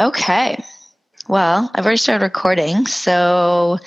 Okay. Well, I've already started recording. So,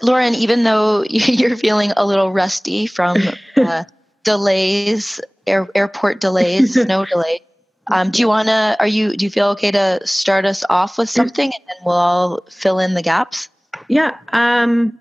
Lauren, even though you're feeling a little rusty from uh, delays, air, airport delays, snow delays, um, do you want to, are you, do you feel okay to start us off with something and then we'll all fill in the gaps? Yeah. Um,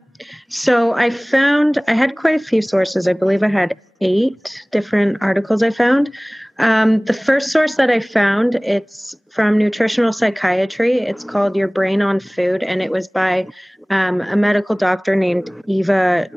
so I found, I had quite a few sources. I believe I had eight different articles I found. Um, the first source that I found, it's from Nutritional Psychiatry. It's called Your Brain on Food, and it was by um, a medical doctor named Eva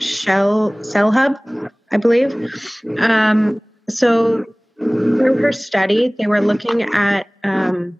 Shell Selhub, I believe. Um, so through her study, they were looking at um,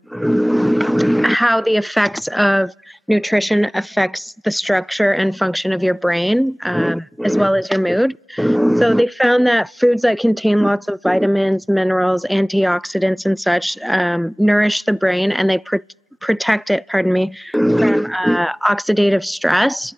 how the effects of nutrition affects the structure and function of your brain, um, as well as your mood. So they found that foods that contain lots of vitamins, minerals, antioxidants, and such um, nourish the brain, and they pr- protect it. Pardon me from uh, oxidative stress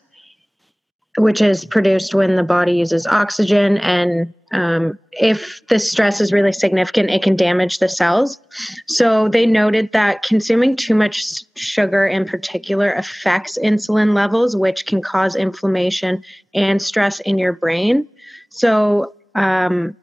which is produced when the body uses oxygen. And um, if the stress is really significant, it can damage the cells. So they noted that consuming too much sugar in particular affects insulin levels, which can cause inflammation and stress in your brain. So um,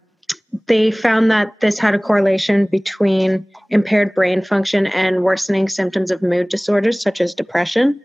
they found that this had a correlation between impaired brain function and worsening symptoms of mood disorders such as depression.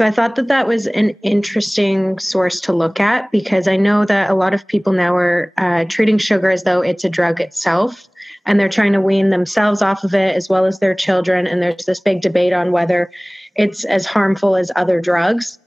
So I thought that that was an interesting source to look at because I know that a lot of people now are uh, treating sugar as though it's a drug itself, and they're trying to wean themselves off of it as well as their children. And there's this big debate on whether it's as harmful as other drugs.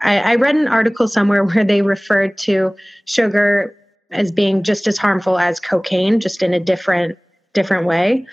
I, I read an article somewhere where they referred to sugar as being just as harmful as cocaine, just in a different different way.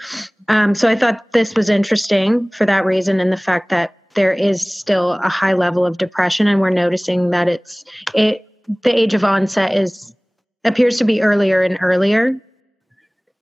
Um, so I thought this was interesting for that reason, and the fact that there is still a high level of depression and we're noticing that it's it the age of onset is appears to be earlier and earlier.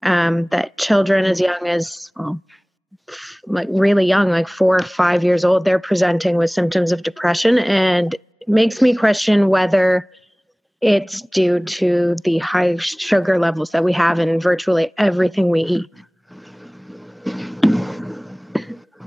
Um, that children as young as well, like really young like four or five years old they're presenting with symptoms of depression and makes me question whether it's due to the high sugar levels that we have in virtually everything we eat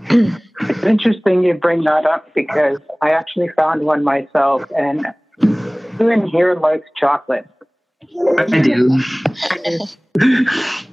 It's interesting you bring that up because I actually found one myself, and who in here likes chocolate? I do.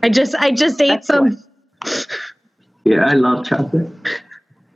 I just I just ate some. Yeah, I love chocolate.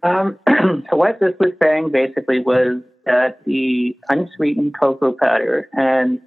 Um, so what this was saying basically was that the unsweetened cocoa powder and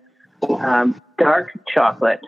um, dark chocolate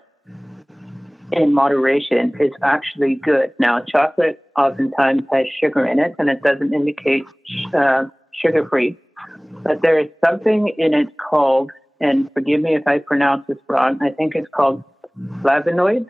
in moderation is actually good. Now, chocolate oftentimes has sugar in it, and it doesn't indicate uh, sugar free. But there is something in it called, and forgive me if I pronounce this wrong, I think it's called flavonoids.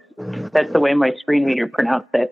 That's the way my screen reader pronounced it.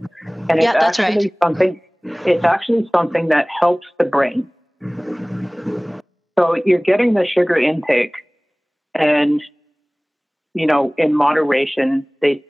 And it's Yeah, that's actually right. something it's actually something that helps the brain. So you're getting the sugar intake and you know, in moderation, they,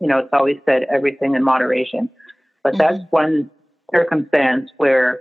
you know, it's always said everything in moderation. But that's one circumstance where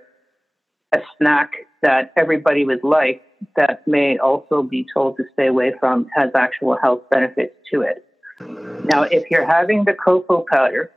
a snack that everybody would like that may also be told to stay away from has actual health benefits to it. Now, if you're having the cocoa powder,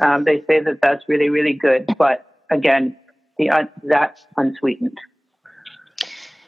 um, they say that that's really, really good. But again, the un- that's unsweetened.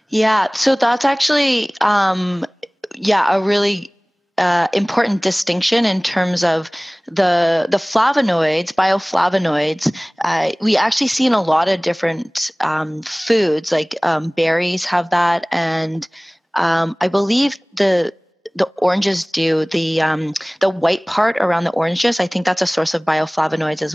Yeah, so that's actually, um, yeah, a really uh, important distinction in terms of the the flavonoids, bioflavonoids. Uh, we actually see in a lot of different um, foods, like um, berries have that, and um, I believe the the oranges do the um, the white part around the oranges. I think that's a source of bioflavonoids as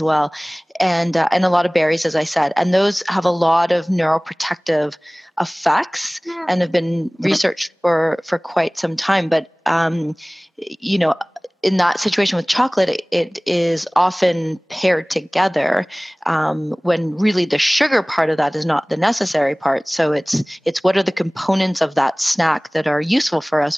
well, and uh, and a lot of berries, as I said, and those have a lot of neuroprotective effects and have been researched for for quite some time. But um, you know, in that situation with chocolate, it, it is often paired together um, when really the sugar part of that is not the necessary part. So it's it's what are the components of that snack that are useful for us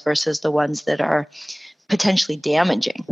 versus the ones that are potentially damaging.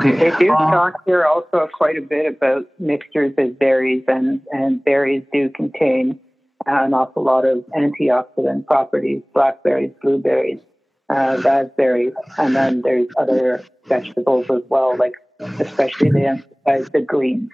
Okay. They do um, talk here also quite a bit about mixtures of berries, and, and berries do contain uh, an awful lot of antioxidant properties blackberries, blueberries, uh, raspberries, and then there's other vegetables as well, like especially the besides the greens?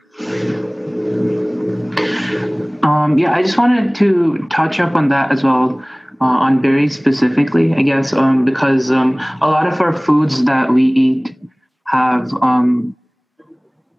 Um, yeah, I just wanted to touch up on that as well, uh, on berries specifically, I guess, um, because um, a lot of our foods that we eat have um,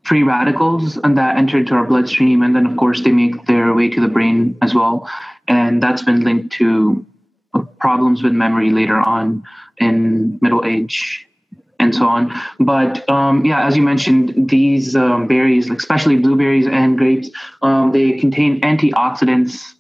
free radicals and that enter into our bloodstream, and then of course they make their way to the brain as well, and that's been linked to problems with memory later on in middle age and so on. But um, yeah, as you mentioned, these um, berries, like especially blueberries and grapes, um, they contain antioxidants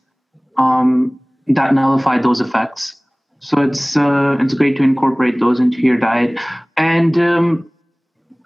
um, that nullify those effects. So it's uh, it's great to incorporate those into your diet. And um,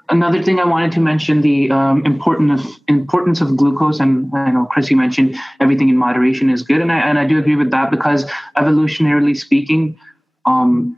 another thing I wanted to mention the um, importance of importance of glucose. And I know Chris, you mentioned everything in moderation is good, and I and I do agree with that because evolutionarily speaking. Um,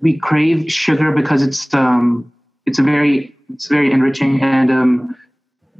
we crave sugar because it's um, it's a very it's very enriching and um,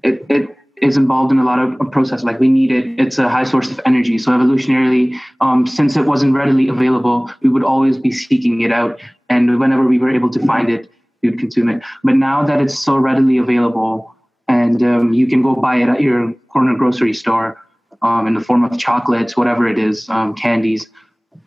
it, it is involved in a lot of process like we need it. It's a high source of energy. So evolutionarily um, since it wasn't readily available we would always be seeking it out. And whenever we were able to find it we would consume it. But now that it's so readily available and um, you can go buy it at your corner grocery store um, in the form of chocolates whatever it is um, candies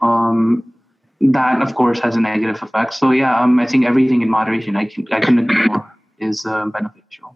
um, that of course has a negative effect. So yeah, um, I think everything in moderation, I can I couldn't agree more, is uh, beneficial,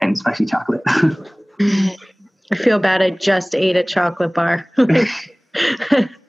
and especially chocolate. I feel bad. I just ate a chocolate bar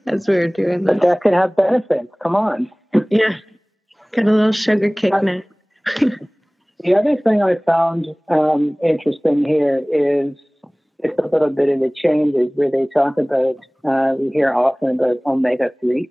as we were doing But that. that can have benefits. Come on. Yeah, got a little sugar kick now. The other thing I found um, interesting here is it's a little bit of a change is where they talk about, uh, we hear often about omega 3.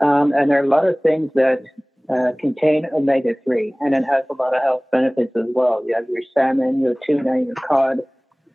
Um, and there are a lot of things that uh, contain omega 3, and it has a lot of health benefits as well. You have your salmon, your tuna, your cod,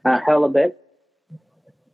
uh, halibut.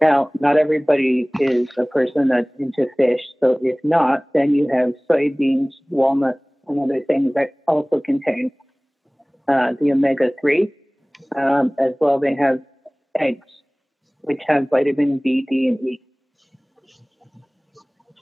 Now, not everybody is a person that's into fish, so if not, then you have soybeans, walnuts, and other things that also contain uh, the omega 3. Um, as well, they have eggs, which have vitamin B, D, and E.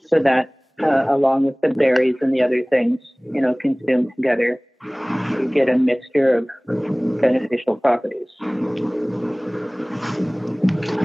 So that, uh, along with the berries and the other things, you know, consumed together, you get a mixture of beneficial properties.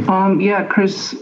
Um, yeah, Chris,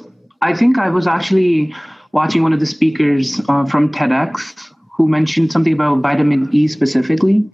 I think I was actually watching one of the speakers uh, from TEDx who mentioned something about vitamin E specifically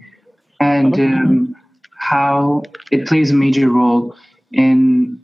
and um, how it plays a major role in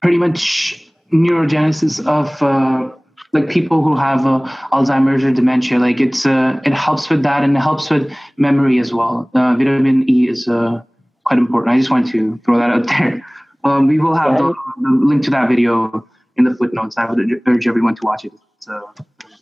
pretty much neurogenesis of uh, like people who have uh, Alzheimer's or dementia. Like it's uh, it helps with that and it helps with memory as well. Uh, vitamin E is uh, quite important. I just wanted to throw that out there. Um, we will have the, the link to that video in the footnotes. I would urge everyone to watch it. So,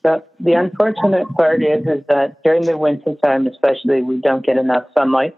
The, the unfortunate part is, is that during the winter time, especially, we don't get enough sunlight.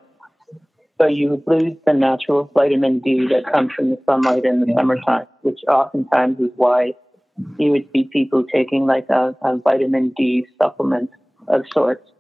So you lose the natural vitamin D that comes from the sunlight in the summertime, which oftentimes is why you would see people taking like a, a vitamin D supplement of sorts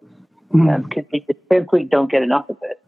because they simply don't get enough of it.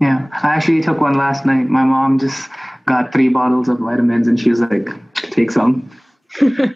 yeah, I actually took one last night. My mom just got three bottles of vitamins and she was like, take some.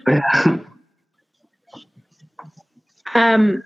Yeah. Um,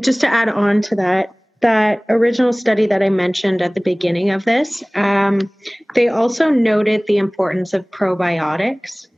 just to add on to that, that original study that I mentioned at the beginning of this, um, they also noted the importance of probiotics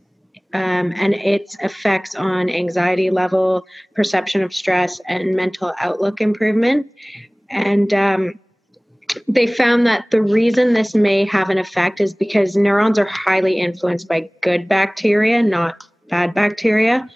um, and its effects on anxiety level, perception of stress, and mental outlook improvement. And um, they found that the reason this may have an effect is because neurons are highly influenced by good bacteria, not bad bacteria.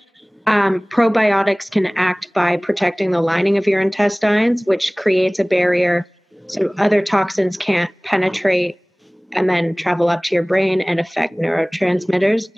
Um, probiotics can act by protecting the lining of your intestines, which creates a barrier so other toxins can't penetrate and then travel up to your brain and affect neurotransmitters.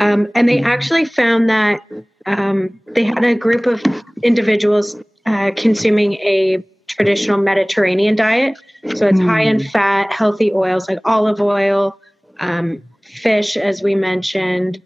Um, and they actually found that um, they had a group of individuals uh, consuming a traditional Mediterranean diet. So it's high in fat, healthy oils like olive oil, um, fish, as we mentioned,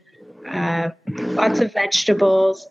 uh, lots of vegetables,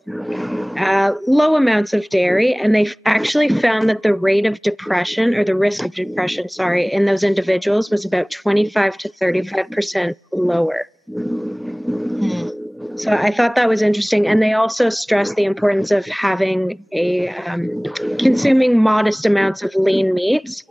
uh, low amounts of dairy, and they actually found that the rate of depression or the risk of depression, sorry, in those individuals was about 25 to 35 percent lower. So I thought that was interesting, and they also stressed the importance of having a um, consuming modest amounts of lean meats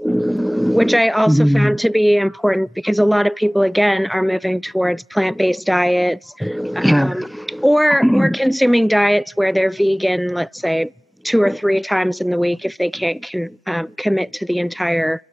which I also mm-hmm. found to be important because a lot of people, again, are moving towards plant based diets um, or, or consuming diets where they're vegan, let's say two or three times in the week if they can't can, um, commit to the entire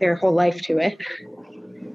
their whole life to it.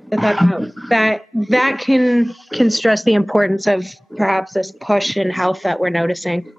That, that that can can stress the importance of perhaps this push in health that we're noticing.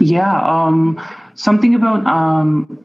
Yeah, um, something about um,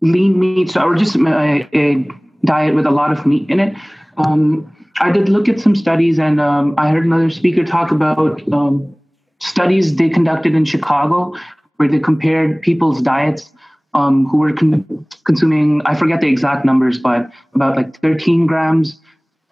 lean meats or just a, a, diet with a lot of meat in it. Um, I did look at some studies, and um, I heard another speaker talk about um, studies they conducted in Chicago where they compared people's diets um, who were con- consuming, I forget the exact numbers, but about like 13 grams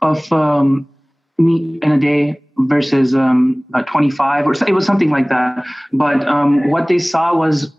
of um, meat in a day versus um, uh, 25 or it was something like that. But um, what they saw was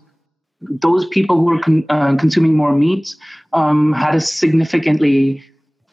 those people who were con- uh, consuming more meats um, had a significantly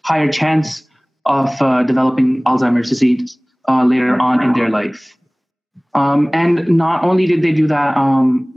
higher chance of uh, developing Alzheimer's disease uh, later on in their life. Um, and not only did they do that,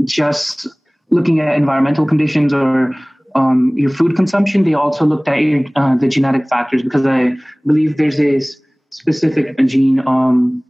just looking at environmental conditions or um, your food consumption, they also looked at uh, the genetic factors because I believe there's a specific gene. Um,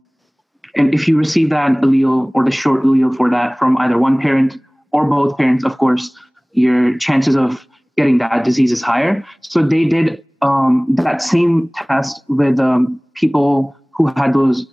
and if you receive that allele or the short allele for that from either one parent or both parents, of course, your chances of getting that disease is higher. So they did um, that same test with um, people who had those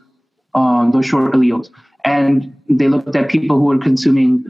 um, those short alleles, and they looked at people who were consuming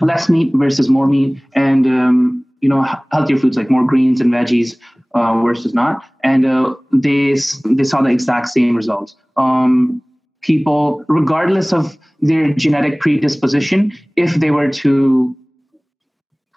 less meat versus more meat, and um, you know healthier foods like more greens and veggies uh, versus not, and uh, they they saw the exact same results. Um, people, regardless of their genetic predisposition, if they were to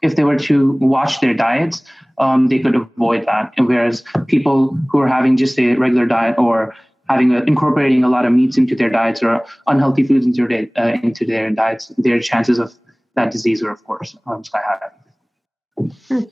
if they were to watch their diets, um, they could avoid that. And whereas people who are having just a regular diet or having a, incorporating a lot of meats into their diets or unhealthy foods into their uh, into their diets, their chances of that disease are, of course, um, sky high.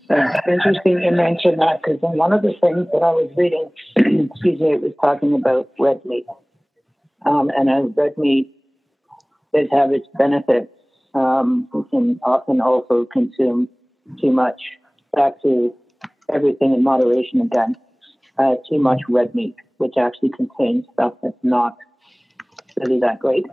That's interesting you mentioned that because in one of the things that I was reading, excuse me, it was talking about red meat. Um, and as red meat does have its benefits, um, we can often also consume too much. Back to everything in moderation again. Uh, too much red meat, which actually contains stuff that's not really that great.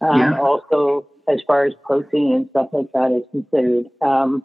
Um, yeah. Also, as far as protein and stuff like that is considered. Um,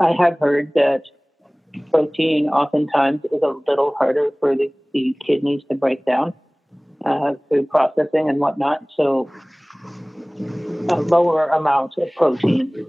I have heard that protein oftentimes is a little harder for the, the kidneys to break down uh, through processing and whatnot. So, a lower amount of protein,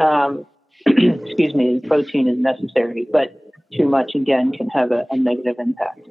um, excuse me, protein is necessary, but too much again can have a, a negative impact.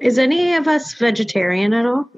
Is any of us vegetarian at all?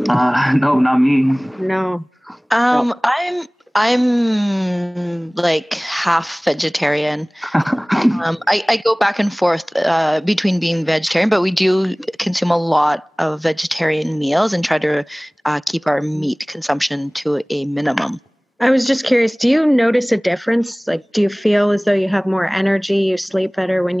Uh, no, not me. No. Um, I'm I'm like half vegetarian. um, I, I, go back and forth uh, between being vegetarian, but we do consume a lot of vegetarian meals and try to uh, keep our meat consumption to a minimum. I was just curious, do you notice a difference? Like, do you feel as though you have more energy, you sleep better when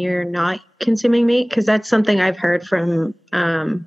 you're not consuming meat? Because that's something I've heard from um,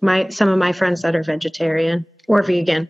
my some of my friends that are vegetarian or vegan.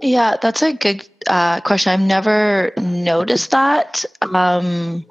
Yeah, that's a good uh, question. I've never noticed that um,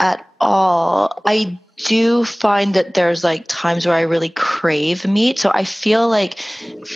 at all. I do find that there's like times where I really crave meat. So I feel like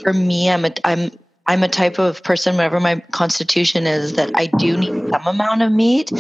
for me, I'm a, I'm I'm a type of person, whatever my constitution is, that I do need some amount of meat,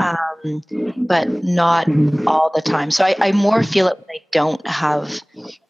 um, but not all the time. So I, I more feel it when I don't have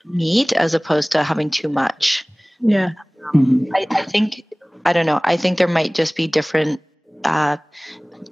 meat as opposed to having too much. Yeah. Um, I, I, think I don't know. I think there might just be different uh,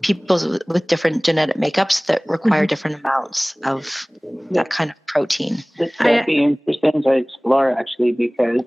people with different genetic makeups that require mm-hmm. different amounts of that kind of protein. This would be interesting to explore actually because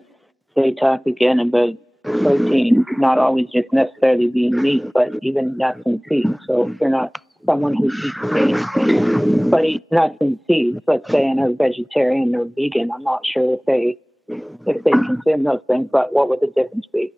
they talk again about protein not always just necessarily being meat, but even nuts and seeds. So if you're not someone who eats meat but eats nuts and seeds, let's say, and are vegetarian or vegan, I'm not sure if they if they consume those things, but what would the difference be?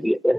Be a?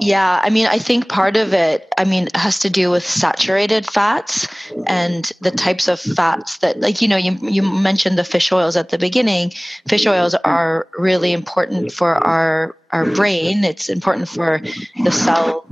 Yeah, I mean, I think part of it, I mean, has to do with saturated fats and the types of fats that, like, you know, you, you mentioned the fish oils at the beginning. Fish oils are really important for our our brain. It's important for the cell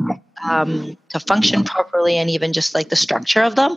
um, to function properly and even just like the structure of them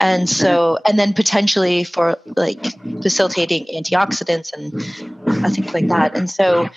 and so and then potentially for like facilitating antioxidants and things like that. And so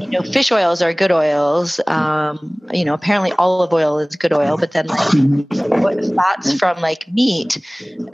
you know fish oils are good oils. Um, you know apparently olive oil is good oil but then like fats from like meat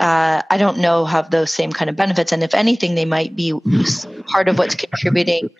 uh, i don't know have those same kind of benefits. And if anything they might be part of what's contributing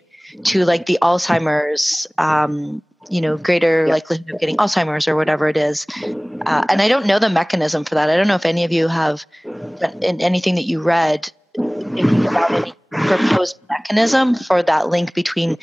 to like the alzheimer's um, you know greater yep. likelihood of getting alzheimer's or whatever it is uh, and i don't know the mechanism for that i don't know if any of you have in anything that you read Think about any proposed mechanism for that link between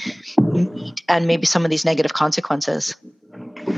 meat and maybe some of these negative consequences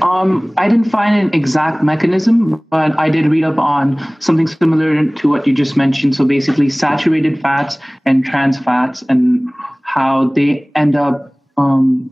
um, I didn't find an exact mechanism, but I did read up on something similar to what you just mentioned. So basically, saturated fats and trans fats, and how they end up um,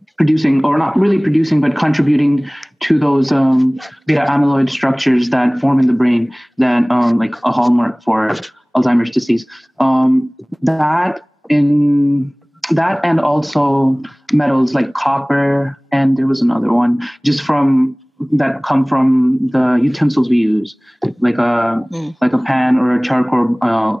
producing, or not really producing, but contributing to those um, beta amyloid structures that form in the brain that um, like a hallmark for Alzheimer's disease. Um, that in that and also metals like copper and there was another one just from that come from the utensils we use like a mm. like a pan or a charcoal uh,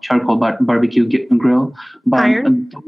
charcoal bar- barbecue grill but, iron uh,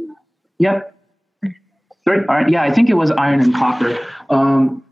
yep Iron. Yeah, I think it was iron and copper. Um,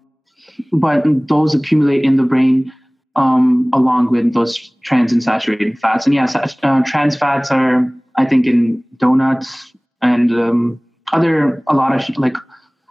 but those accumulate in the brain um, along with those trans and saturated fats. And yes, uh, trans fats are, I think, in donuts and um, other a lot of like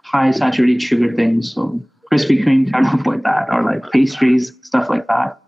high saturated sugar things. So Krispy Kreme, try to avoid that, or like pastries, stuff like that.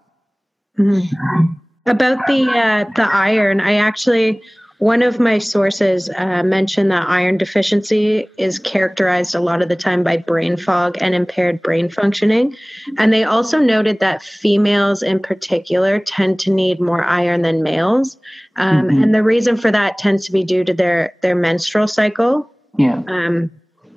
Mm-hmm. About the uh, the iron, I actually one of my sources uh, mentioned that iron deficiency is characterized a lot of the time by brain fog and impaired brain functioning. And they also noted that females in particular tend to need more iron than males. Um, mm-hmm. And the reason for that tends to be due to their, their menstrual cycle. Yeah. Um,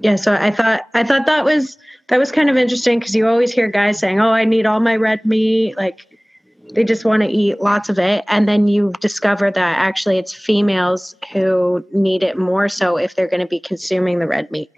yeah. So I thought, I thought that was, that was kind of interesting because you always hear guys saying, oh, I need all my red meat. Like, they just want to eat lots of it and then you discover that actually it's females who need it more so if they're going to be consuming the red meat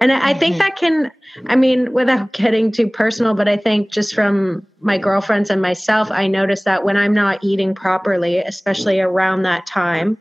and i think mm-hmm. that can i mean without getting too personal but i think just from my girlfriends and myself i notice that when i'm not eating properly especially around that time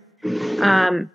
um,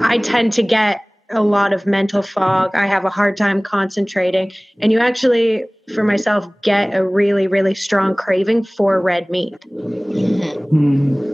i tend to get a lot of mental fog. I have a hard time concentrating. And you actually, for myself, get a really, really strong craving for red meat. Mm-hmm.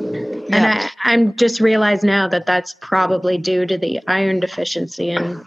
And I, I'm just realized now that that's probably due to the iron deficiency. And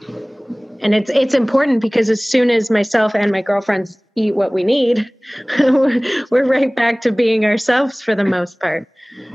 and it's it's important because as soon as myself and my girlfriends eat what we need, we're right back to being ourselves for the most part.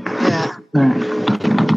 Yeah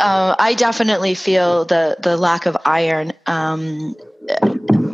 uh, I definitely feel the the lack of iron um,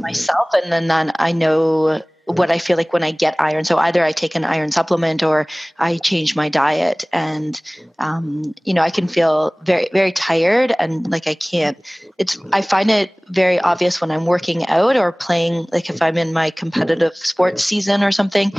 myself, and then, then I know what I feel like when I get iron. So either I take an iron supplement or I change my diet, and um, you know I can feel very very tired and like I can't. It's I find it very obvious when I'm working out or playing like if I'm in my competitive sports season or something,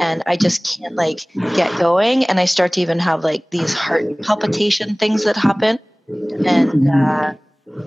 and I just can't like get going, and I start to even have like these heart palpitation things that happen and uh,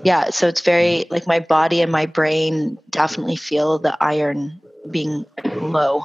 yeah so it's very like my body and my brain definitely feel the iron being low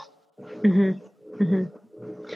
mm-hmm. Mm-hmm.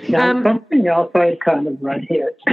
Yeah, um, something else I kind of read here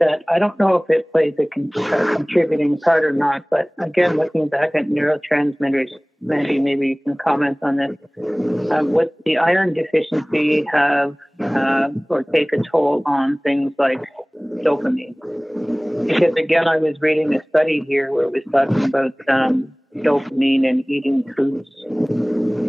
that I don't know if it plays a, con- a, contributing part or not, but again, looking back at neurotransmitters, maybe maybe you can comment on this. Um, would the iron deficiency have uh, or take a toll on things like dopamine? Because again, I was reading a study here where it was talking about um, dopamine and eating foods,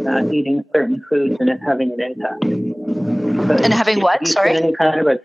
uh, eating certain foods, and it having an impact. and having what? Sorry. Any kind of a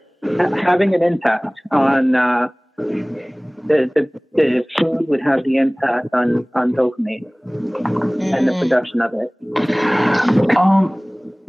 having an impact on uh, the, the, the food would have the impact on, on dopamine mm. and the mm. production of it. Um,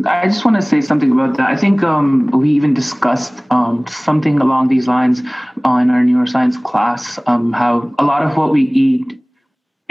I just want to say something about that. I think um, we even discussed um, something along these lines uh, in our neuroscience class. Um, how a lot of what we eat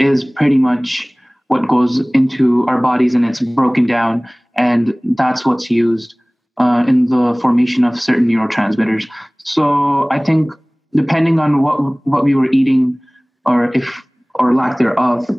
is pretty much what goes into our bodies, and it's broken down, and that's what's used uh, in the formation of certain neurotransmitters. So I think depending on what what we were eating, or if or lack thereof,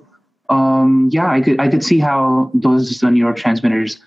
um, yeah, I could I could see how those neurotransmitters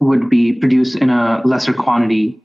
would be produced in a lesser quantity,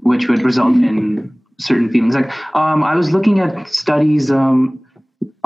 which would result in certain feelings. Like um, I was looking at studies um,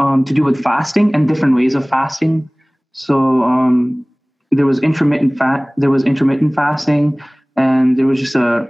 um, to do with fasting and different ways of fasting. So um, there was intermittent fat, there was intermittent fasting, and there was just a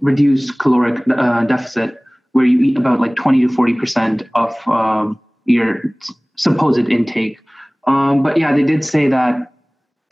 reduced caloric uh, deficit where you eat about like 20 to 40 percent of um, your supposed intake. Um, but yeah, they did say that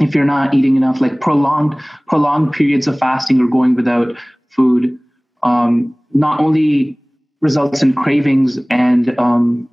if you're not eating enough, like prolonged prolonged periods of fasting or going without food, um, not only results in cravings and um,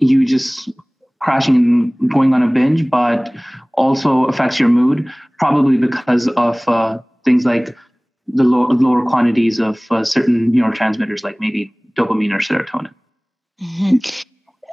you just crashing and going on a binge, but also affects your mood, probably because of uh, things like the low, lower quantities of uh, certain neurotransmitters, like maybe dopamine or serotonin. Mm-hmm.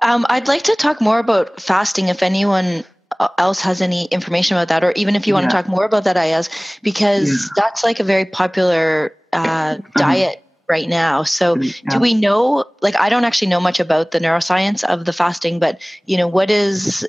Um, I'd like to talk more about fasting if anyone uh, else has any information about that, or even if you want yeah. to talk more about that, Ayaz, because yeah. that's like a very popular uh, uh-huh. diet right now. So yeah. do we know like I don't actually know much about the neuroscience of the fasting, but you know, what is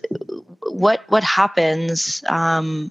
what what happens um,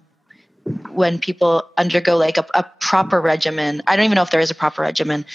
when people undergo like a, a, proper regimen? I don't even know if there is a proper regimen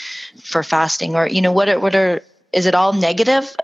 for fasting or you know what are what are is it all negative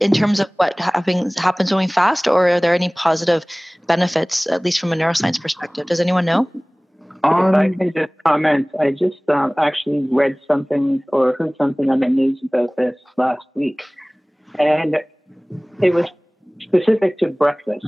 in terms of what happens happens when we fast or are there any positive benefits at least from a neuroscience perspective? Does anyone know? Um, if I can just comment, I just uh, actually read something or heard something on the news about this last week, and it was specific to breakfast.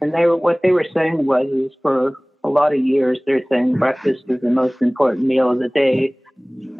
And they were what they were saying was is for a lot of years they're saying breakfast is the most important meal of the day.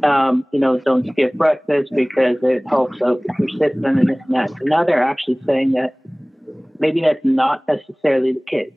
Um, you know, don't skip breakfast because it helps out your system and this and that. So now they're actually saying that maybe that's not necessarily the case.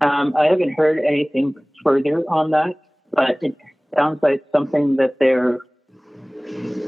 Um, I haven't heard anything further on that, but it sounds like something that they're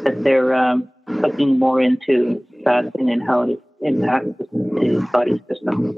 that they're um, looking more into fasting and how it impacts the body system.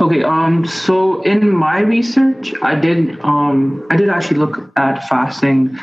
Okay, um, so in my research, I did um, I did actually look at fasting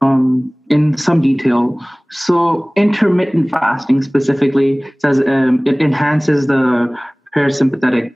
um, in some detail. So intermittent fasting specifically says um, it enhances the parasympathetic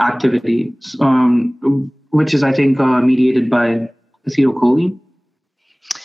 activity, um, which is, I think, uh, mediated by acetylcholine.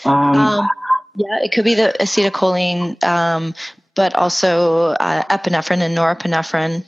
Um, um, yeah, it could be the acetylcholine, um, but also uh, epinephrine and norepinephrine.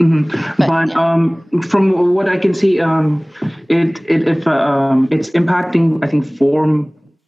Mm-hmm. But, but yeah. um, from what I can see, um, it it if uh, um, it's impacting, I think four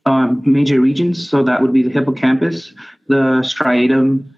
um, major regions. So that would be the hippocampus, the striatum,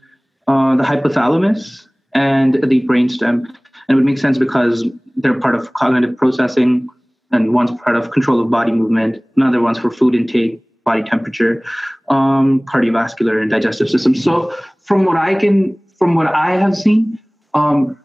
uh, the hypothalamus, and the brainstem. And it would make sense because they're part of cognitive processing, and one's part of control of body movement, another one's for food intake, body temperature, um, cardiovascular, and digestive system. So from what I can, from what I have seen, um,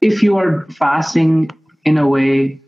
if you are fasting in a way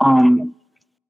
um,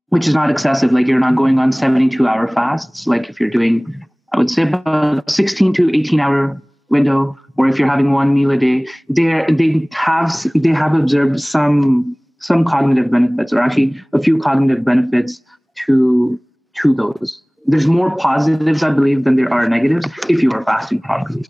which is not excessive, like you're not going on 72 hour fasts, like if you're doing, I would say about 16 to 18 hour window, or if you're having one meal a day, they they have they have observed some some cognitive benefits, or actually a few cognitive benefits to to those. There's more positives, I believe, than there are negatives if you are fasting properly.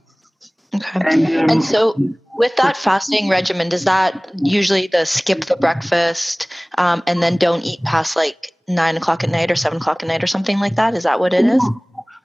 Okay. And, um, and so, with that fasting regimen, does that usually the skip the breakfast um, and then don't eat past like nine o'clock at night or seven o'clock at night or something like that? Is that what it is?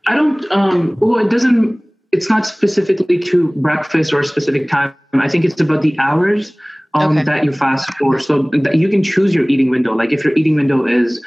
I don't. Um, well, it doesn't it's not specifically to breakfast or a specific time. I think it's about the hours um, okay. that you fast for. So that you can choose your eating window. Like if your eating window is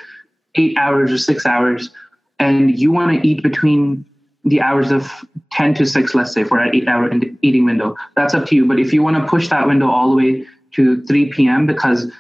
eight hours or six hours, and you want to eat between the hours of 10 to 6 let's say for an eight hour eating window that's up to you but if you want to push that window all the way to 3 p.m because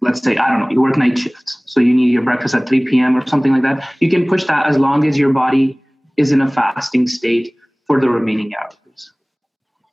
let's say i don't know you work night shifts so you need your breakfast at 3 p.m or something like that you can push that as long as your body is in a fasting state for the remaining hours.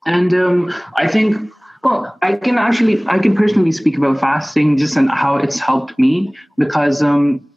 And um, I think, well, I can actually, I can personally speak about fasting just and how it's helped me because um,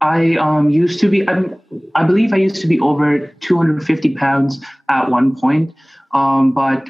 I um, used to be, I'm, i believe I used to be over 250 pounds at one point, um, but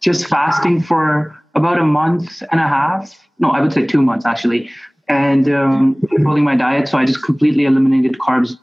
just fasting for about a month and a half, no, I would say two months actually, and um, controlling my diet. So I just completely eliminated carbs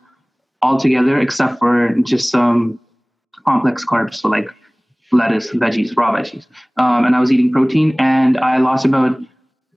altogether, except for just some complex carbs, so like lettuce, veggies, raw veggies, um, and I was eating protein, and I lost about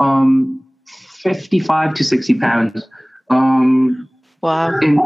um, 55 to 60 pounds. Um, wow. In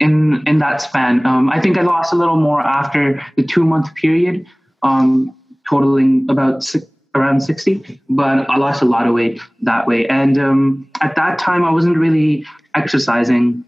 in in that span, um, I think I lost a little more after the two month period, um, totaling about six, around 60 but i lost a lot of weight that way and um, at that time i wasn't really exercising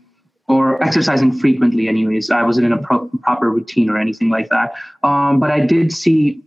or exercising frequently anyways. I wasn't in a pro- proper routine or anything like that. Um, but i did see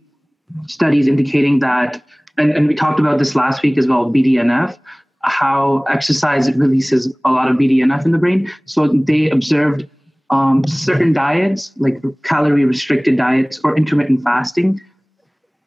studies indicating that and, and we talked about this last week as well bdnf how exercise releases a lot of bdnf in the brain. So they observed um, certain diets like calorie restricted diets or intermittent fasting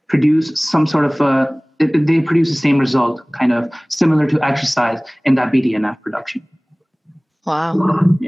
produce some sort of a they produce the same result kind of similar to exercise in that bdnf production. Wow. Yeah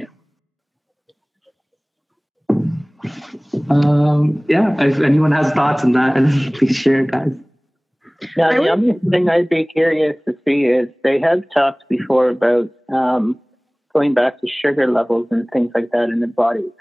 um, yeah if anyone has thoughts on that please share guys now the other thing i'd be curious to see is they have talked before about um, going back to sugar levels and things like that in the body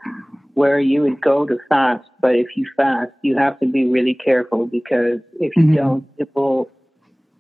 where you would go to fast, but if you fast, you have to be really careful because if you mm-hmm. don't, it will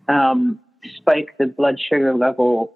um, spike the blood sugar level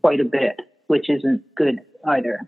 quite a bit, which isn't good either.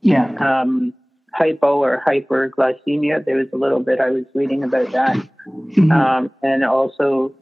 Yeah. Um, hypo or hyperglycemia, there was a little bit I was reading about that. Mm-hmm. Um, and also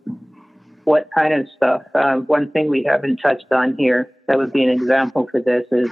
what kind of stuff. Um, one thing we haven't touched on here that would be an example for this is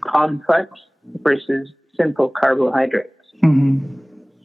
complex versus simple carbohydrates. Mm-hmm.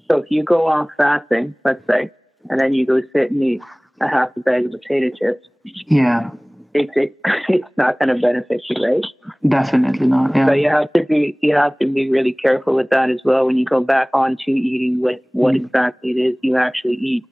So if you go off fasting, let's say, and then you go sit and eat a half a bag of potato chips, yeah, it's it, it's not going to benefit you, right? Definitely not. Yeah. So you have to be you have to be really careful with that as well when you go back onto eating what what mm-hmm. exactly it is you actually eat,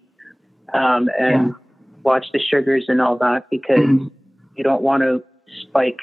um, and yeah. watch the sugars and all that because mm-hmm. you don't want to spike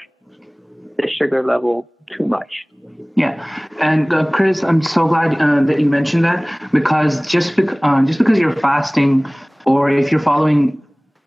the sugar level too much. Yeah, and uh, Chris, I'm so glad uh, that you mentioned that because just bec- uh, just because you're fasting or if you're following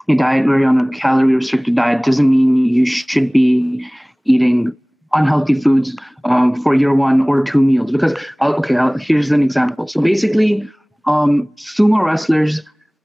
a diet where you're on a calorie restricted diet doesn't mean you should be eating unhealthy foods um, for your one or two meals. Because I'll, okay, I'll, here's an example. So basically, um, sumo wrestlers,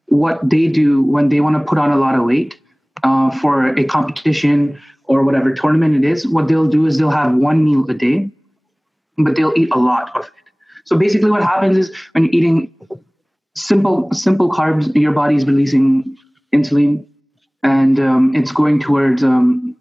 what they do when they want to put on a lot of weight uh, for a competition or whatever tournament it is, what they'll do is they'll have one meal a day, but they'll eat a lot of it. So basically, what happens is when you're eating simple simple carbs, your body's releasing insulin, and um, it's going towards um,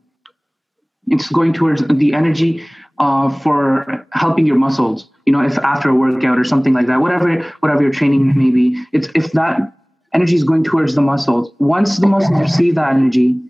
it's going towards the energy uh, for helping your muscles. You know, if after a workout or something like that, whatever whatever your training may be, it's if that energy is going towards the muscles. Once the muscles receive that energy,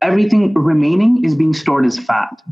everything remaining is being stored as fat.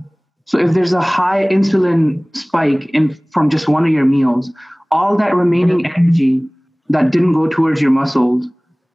So if there's a high insulin spike in from just one of your meals, all that remaining energy that didn't go towards your muscles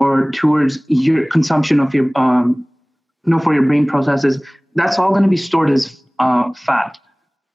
or towards your consumption of your um, you know for your brain processes, that's all going to be stored as uh, fat.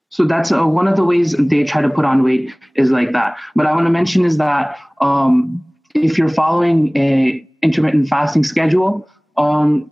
So that's uh, one of the ways they try to put on weight is like that. But I want to mention is that um, if you're following a intermittent fasting schedule, um,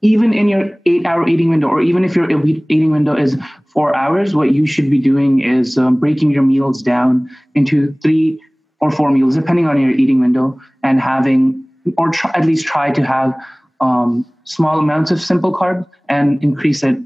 even in your eight hour eating window, or even if your eating window is four hours, what you should be doing is um, breaking your meals down into three or four meals, depending on your eating window, and having, or try, at least try to have um, small amounts of simple carbs and increase it,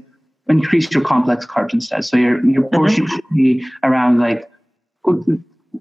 increase your complex carbs instead. So your your mm-hmm. portion mm-hmm. should be around like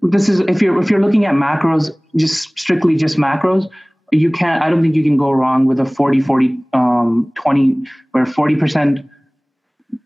this is if you're if you're looking at macros, just strictly just macros, you can't i don't think you can go wrong with a 40 40 um, 20 where 40%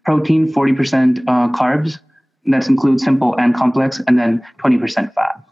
protein 40% uh, carbs that includes simple and complex and then 20% fat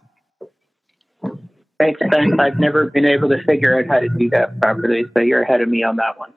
i've never been able to figure out how to do that properly so you're ahead of me on that one.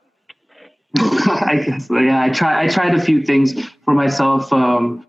I guess yeah i try i tried a few things for myself um,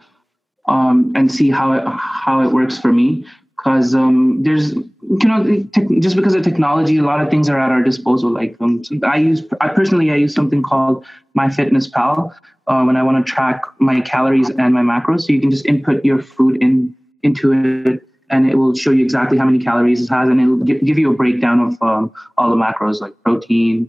um, and see how it how it works for me because um, there's you know te- just because of technology a lot of things are at our disposal. Like um, i use i personally i use something called MyFitnessPal uh, when i want to track my calories and my macros so you can just input your food in into it and it will show you exactly how many calories it has and it'll give you a breakdown of um, all the macros like protein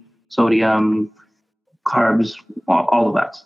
sodium carbs all, all of that.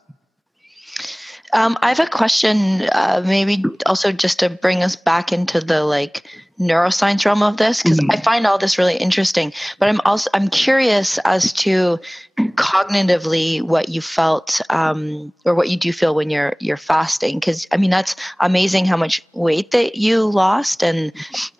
Um, I have a question, uh, maybe also just to bring us back into the like neuroscience realm of this because mm-hmm. I find all this really interesting. But I'm also I'm curious as to cognitively what you felt um, or what you do feel when you're you're fasting because I mean that's amazing how much weight that you lost and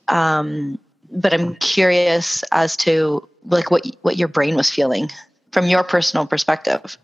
um, but I'm curious as to like what what your brain was feeling from your personal perspective.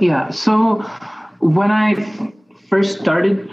Yeah. So when I first started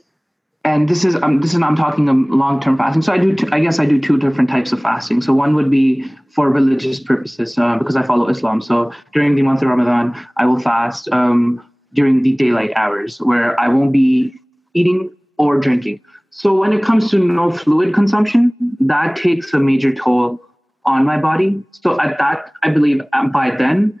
and this is um, this is I'm talking of long term fasting. So I do t- I guess I do two different types of fasting. So one would be for religious purposes uh, because I follow Islam. So during the month of Ramadan, I will fast um, during the daylight hours where I won't be eating or drinking. So when it comes to no fluid consumption, that takes a major toll on my body. So at that, I believe um, by then,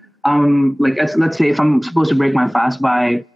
um, like let's say if I'm supposed to break my fast by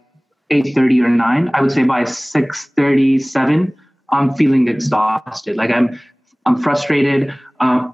8.30 or 9 i would say by 6.37 i'm feeling exhausted. Like i'm i'm frustrated uh,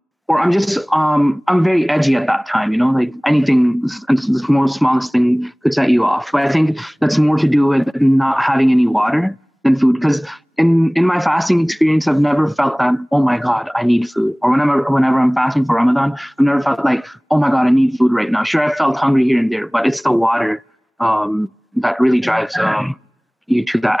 or i'm just um, i'm very edgy at that time you know? Like anything the most smallest thing could set you off. But i think that's more to do with not having any water than food. Because in in my fasting experience i've never felt that oh my god i need food. Or whenever whenever i'm fasting for ramadan i've never felt like oh my god i need food right now. Sure i felt hungry here and there but it's the water um, that really drives um, you to that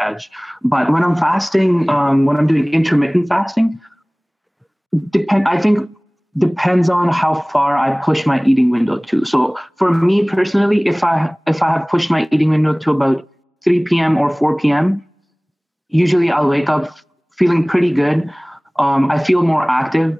edge. But when I'm fasting, um, when I'm doing intermittent fasting, depend. I think depends on how far I push my eating window to. So for me personally, if I if I have pushed my eating window to about 3 p.m. or 4 p.m., usually I'll wake up feeling pretty good. Um, I feel more active.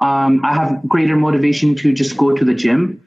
Um, I have greater motivation to just go to the gym.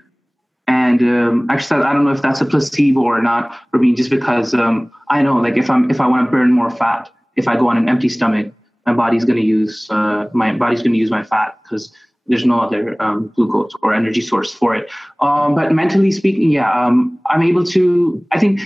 And um, actually, I don't know if that's a placebo or not for me, just because um, I know, like, if I'm if I want to burn more fat, if I go on an empty stomach, my body's going to use uh, my body's going to use my fat because there's no other um, glucose or energy source for it. Um, but mentally speaking, yeah, um, I'm able to. I think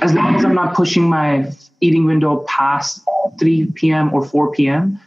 as long as I'm not pushing my eating window past 3 p.m. or 4 p.m.,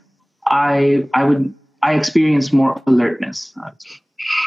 I I would I experience more alertness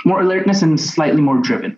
more alertness and slightly more driven.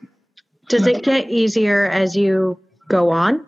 Does it get easier as you go on?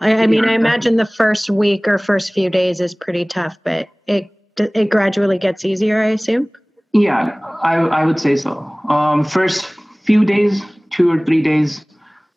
I, I mean, I imagine the first week or first few days is pretty tough, but it it gradually gets easier. I assume. Yeah, I I would say so. Um, first few days, two or three days,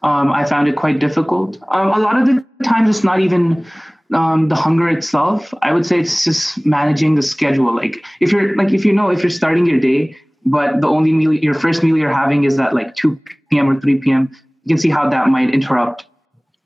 um, I found it quite difficult. Um, a lot of the times, it's not even um, the hunger itself. I would say it's just managing the schedule. Like if you're like if you know if you're starting your day but the only meal your first meal you're having is at like 2 p.m or 3 p.m you can see how that might interrupt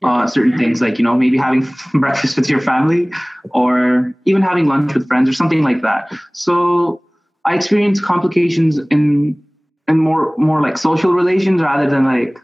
uh, certain things like you know maybe having breakfast with your family or even having lunch with friends or something like that. So i experienced complications in in more more like social relations rather than like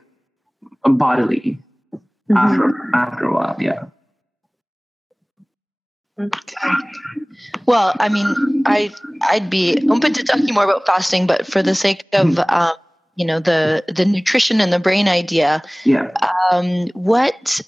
bodily mm-hmm. after after a while yeah Okay. Well, I mean, I I'd be open to talking more about fasting, but for the sake of mm-hmm. um, you know the the nutrition and the brain idea, yeah. Um, what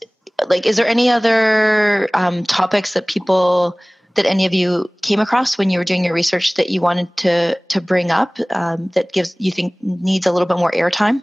like is there any other um, topics that people that any of you came across when you were doing your research that you wanted to to bring up um, that gives you think needs a little bit more airtime?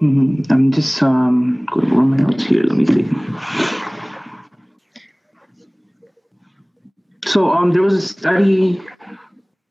Mm-hmm. I'm just um, going over my notes here. Let me see. So um, there was a study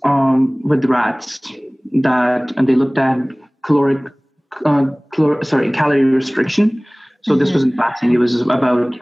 um, with rats that, and they looked at caloric, uh, calor- sorry, calorie restriction. So mm-hmm. this wasn't fasting. It was about,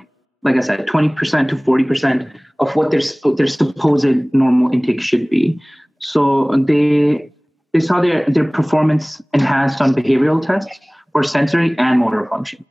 like I said, twenty percent to forty percent of what their their supposed normal intake should be. So they they saw their their performance enhanced on behavioral tests for sensory and motor function,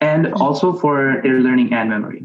and also for their learning and memory.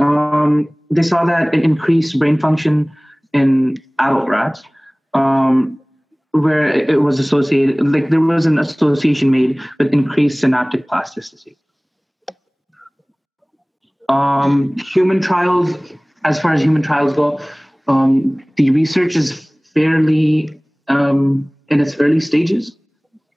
Um, they saw that it increased brain function in adult rats, um, where it was associated, like there was an association made with increased synaptic plasticity. Um, human trials, as far as human trials go, um, the research is fairly um, in its early stages,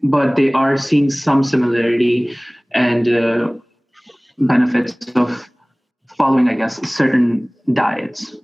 but they are seeing some similarity and uh, benefits of following, I guess, certain diets.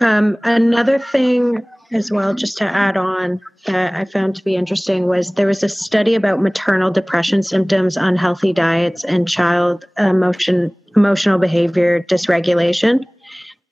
Um, another thing as well, just to add on, that I found to be interesting was there was a study about maternal depression symptoms, unhealthy diets, and child emotion, emotional behavior dysregulation.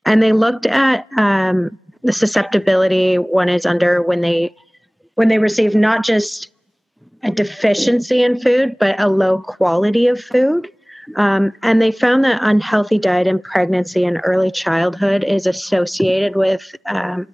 And they looked at um, the susceptibility one is under when they when they receive not just a deficiency in food, but a low quality of food. Um, and they found that unhealthy diet in pregnancy and early childhood is associated with um,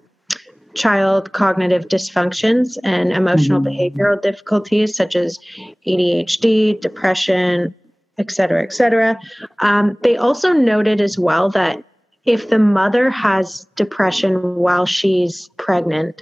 child cognitive dysfunctions and emotional mm-hmm. behavioral difficulties such as ADHD, depression, et cetera, et cetera. Um, they also noted as well that if the mother has depression while she's pregnant,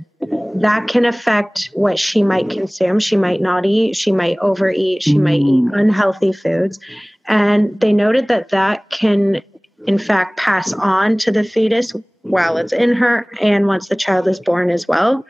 that can affect what she might consume. She might not eat, she might overeat, she mm. might eat mm. unhealthy foods. And they noted that that can, in fact, pass on to the fetus while it's in her and once the child is born as well.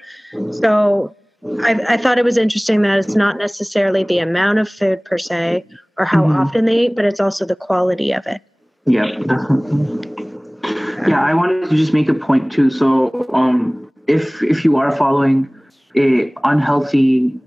So I, I thought it was interesting that it's not necessarily the amount of food per se or how mm. often they eat, but it's also the quality of it. Yeah. Yeah, I wanted to just make a point too. So, um, if if you are following a unhealthy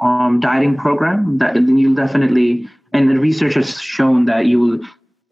um, dieting program, that then you'll definitely and the research has shown that you will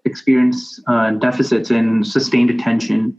experience uh, deficits in sustained attention,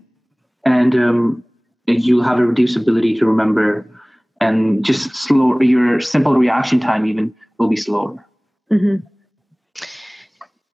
and um, you'll have a reduced ability to remember, and just slow your simple reaction time even will be slower. Mm-hmm.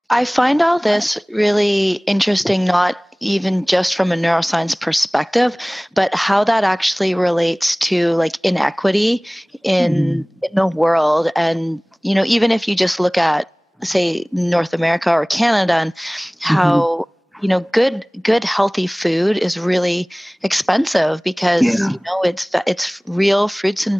I find all this really interesting, not even just from a neuroscience perspective, but how that actually relates to like inequity in mm. in the world. And you know, even if you just look at say North America or Canada and how mm-hmm. you know good good healthy food is really expensive because yeah. you know it's it's real fruits and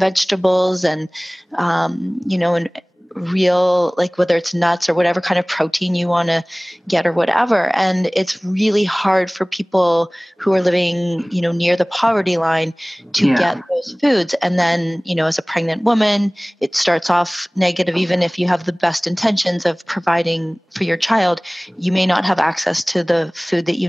vegetables and um, you know and real like whether it's nuts or whatever kind of protein you want to get or whatever. And it's really hard for people who are living you know near the poverty line to yeah. get those foods. And then you know as a pregnant woman it starts off negative. Even if you have the best intentions of providing for your child you may not have access to the food that you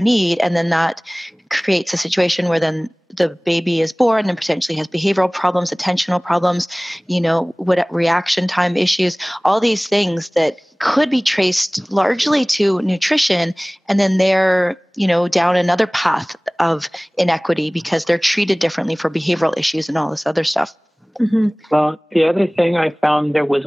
need. And then that creates a situation where then the baby is born and potentially has behavioral problems, attentional problems, you know, what reaction time issues, all these things that could be traced largely to nutrition and then they're, you know, down another path of inequity because they're treated differently for behavioral issues and all this other stuff. Mm-hmm. Well, the other thing I found there was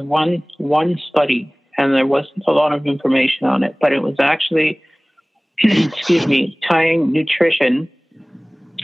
one one study and there wasn't a lot of information on it, but it was actually excuse me, tying nutrition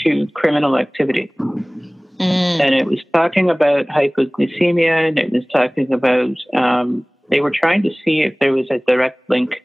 to criminal activity. Mm. And it was talking about hypoglycemia and it was talking about, um, they were trying to see if there was a direct link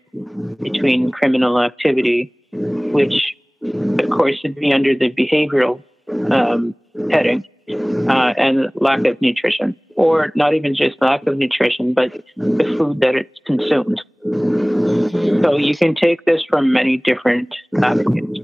between criminal activity, which, of course, would be under the behavioral um, heading, uh, and lack of nutrition, or not even just lack of nutrition, but the food that it's consumed. So you can take this from many different avenues.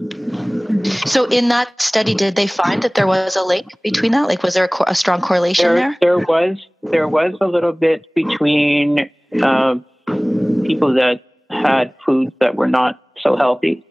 So in that study, did they find that there was a link between that? Like, was there a, co- a strong correlation there, there? There was. There was a little bit between uh, people that had foods that were not so healthy,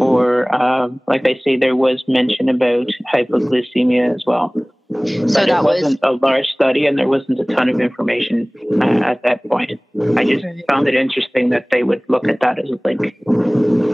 or um, like I say, there was mention about hypoglycemia as well. So but that wasn't was, a large study, and there wasn't a ton of information uh, at that point. I just found it interesting that they would look at that as a link.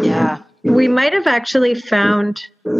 Yeah, we might have actually found, uh,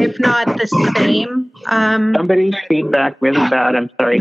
if not the same. Um, Somebody's feedback really bad. I'm sorry.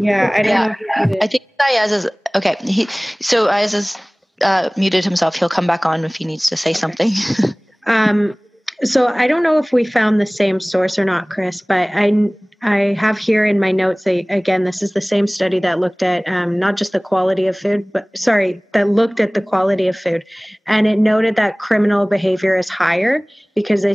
Yeah, I don't yeah. know. I think Ayaz is okay. He so Ayaz has uh, muted himself. He'll come back on if he needs to say something. um, so I don't know if we found the same source or not, Chris, but I I have here in my notes. again, this is the same study that looked at um, not just the quality of food, but sorry, that looked at the quality of food, and it noted that criminal behavior is higher because they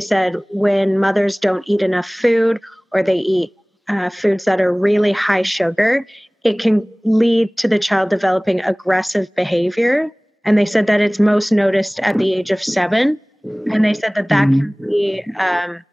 said when mothers don't eat enough food or they eat uh, foods that are really high sugar, it can lead to the child developing aggressive behavior. And they said that it's most noticed at the age of seven and they said that that can be um,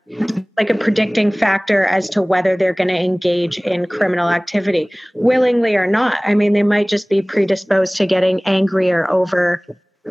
like a predicting factor as to whether they're going to engage in criminal activity willingly or not i mean they might just be predisposed to getting angrier over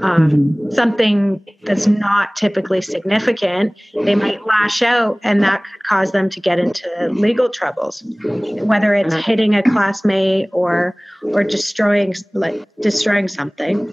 um, something that's not typically significant, they might lash out, and that could cause them to get into legal troubles, whether it's mm-hmm. hitting a classmate or or destroying like destroying something.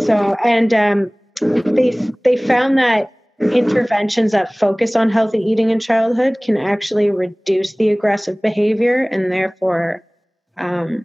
So, and um, they they found that interventions that focus on healthy eating in childhood can actually reduce the aggressive behavior and therefore um,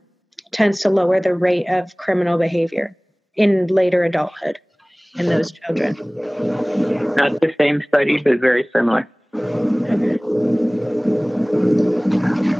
tends to lower the rate of criminal behavior in later adulthood in those children. Not the same study, but very similar.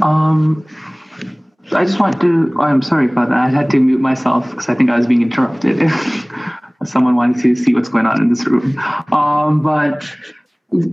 Um, I just want to. Oh, I'm sorry about that. I had to mute myself because I think I was being interrupted. someone wanting to see what's going on in this room. Um, but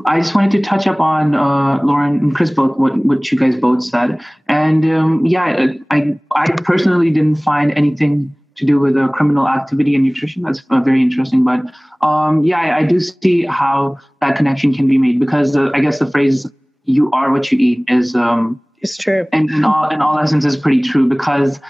I just wanted to touch up on uh, Lauren and Chris both what, what you guys both said, and um, yeah, I I personally didn't find anything to do with uh, criminal activity and nutrition. That's uh, very interesting. But um, yeah, I, I, do see how that connection can be made because uh, I guess the phrase "you are what you eat" is um, it's true, and in all in all essence is pretty true because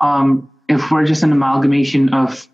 um, if we're just an amalgamation of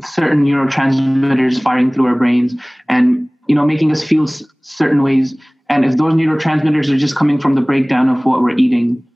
certain neurotransmitters firing through our brains and you know making us feel s- certain ways. And if those neurotransmitters are just coming from the breakdown of what we're eating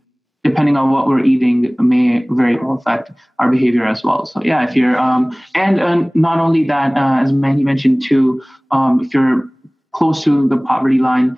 depending on what we're eating may very well affect our behavior as well. So yeah if you're um, and uh, not only that uh, as manny mentioned too um, if you're close to the poverty line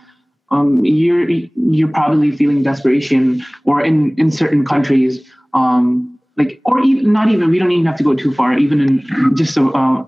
um, you're you're probably feeling desperation or in in certain countries um, like or even not even we don't even have to go too far even in just uh,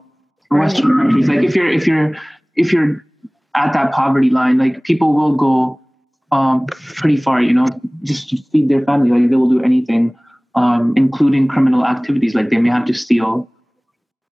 western countries. Like if you're if you're if you're at that poverty line like people will go um, pretty far you know just to feed their family. Like they will do anything um, including criminal activities. Like they may have to steal.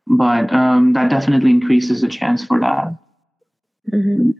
But um, that definitely increases the chance for that. Mm-hmm.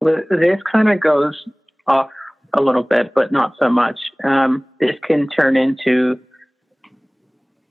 well, this kind of goes off a little bit but not so much. Um, this can turn into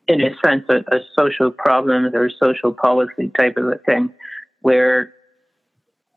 in a sense, a, a social problem or social policy type of a thing, where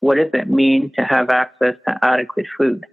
what does it mean to have access to adequate food?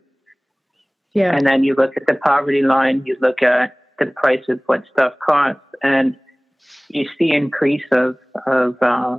Yeah. And then you look at the poverty line, you look at the price of what stuff costs, and you see increase of of uh,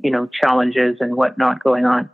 you know challenges and whatnot going on.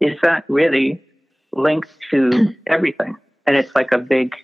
Is that really linked to everything? And it's like a big,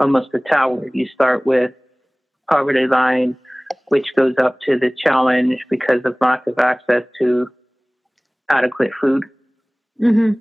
almost a tower. You start with poverty line, which goes up to the challenge because of lack of access to adequate food. Mm-hmm.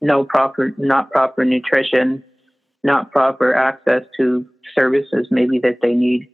No proper, not proper nutrition, not proper access to services maybe that they need,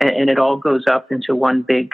and, and it all goes up into one big,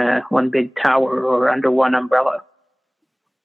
uh, one big tower or under one umbrella,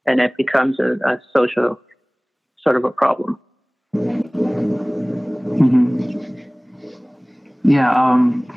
and it becomes a, a social sort of a problem. Yeah, um,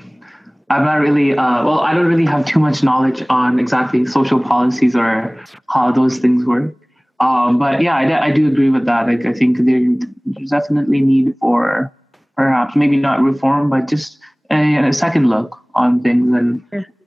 I'm not really, uh, well, I don't really have too much knowledge on exactly social policies or how those things work. Um, but yeah, I, I do agree with that. Like, I think there's definitely need for perhaps maybe not reform, but just a, a second look on things and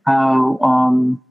how, um,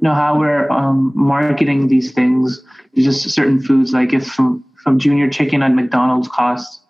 you know, how we're um, marketing these things, just certain foods. Like if from, from junior chicken at McDonald's costs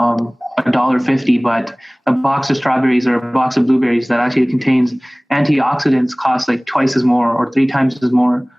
um, a dollar fifty, but a box of strawberries or a box of blueberries that actually contains antioxidants costs like twice as more or three times as more.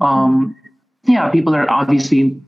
Um, yeah, people are obviously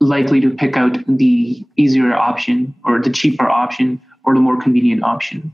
likely to pick out the easier option or the cheaper option or the more convenient option.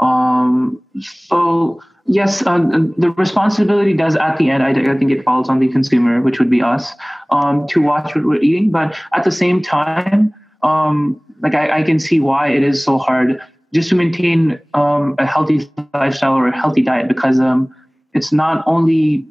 Um, so yes, uh, the responsibility does at the end. I, I, think it falls on the consumer, which would be us, um, to watch what we're eating. But at the same time, um, like I, I, can see why it is so hard just to maintain um, a healthy lifestyle or a healthy diet because um, it's not only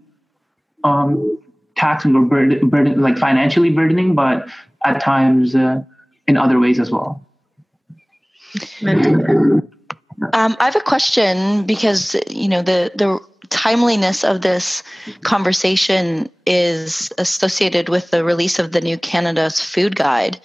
um, taxing or burden, burden, like financially burdening, but at times uh, in other ways as well. Um, I have a question because you know the the timeliness of this conversation is associated with the release of the new Canada's food guide.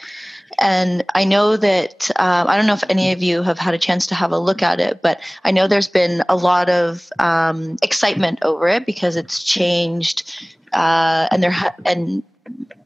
And I know that, um, I don't know if any of you have had a chance to have a look at it, but I know there's been a lot of um, excitement over it because it's changed uh, and there ha- and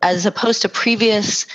as opposed to previous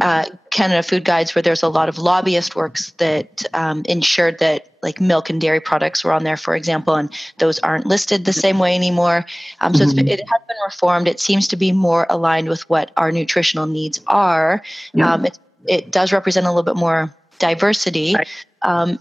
uh, Canada Food Guides where there's a lot of lobbyist works that um, ensured that like milk and dairy products were on there, for example, and those aren't listed the same way anymore. Um, so mm-hmm. it has been reformed. It seems to be more aligned with what our nutritional needs are. Yeah. Um, it, it does represent a little bit more diversity. Um,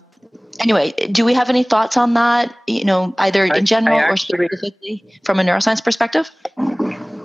anyway, do we have any thoughts on that? You know, either in general actually, or specifically from a neuroscience perspective?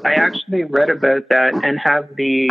I actually read about that and have the,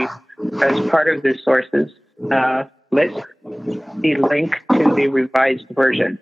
as part of the sources uh, list, the link to the revised version.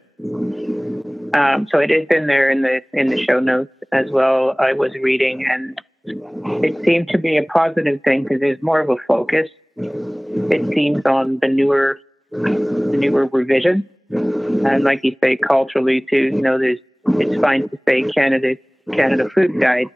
Um, so it is in there in the in the show notes as well. I was reading, and it seemed to be a positive thing because there's more of a focus. It seems on the newer the newer revision, and like you say, culturally too. You know, there's it's fine to say Canada Canada Food Guide,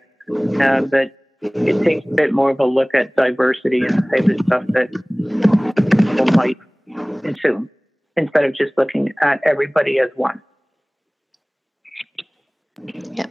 uh, but it takes a bit more of a look at diversity and the type of stuff that people might consume instead of just looking at everybody as one. Yeah.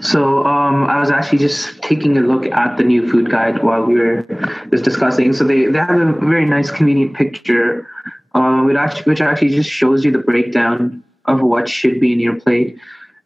So um, I was actually just taking a look at the new food guide while we were just discussing. So they, they have a very nice, convenient picture, uh, which actually which actually just shows you the breakdown of what should be in your plate.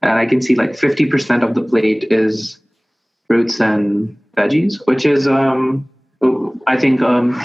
And I can see like fifty percent of the plate is fruits and veggies, which is um, I think um,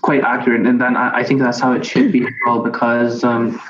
quite accurate. And then I, I, think that's how it should be as well because um,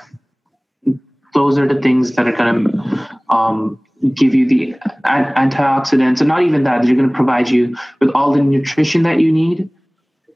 those are the things that are going to um, give you the antioxidants, and not even that, they're going to provide you with all the nutrition that you need,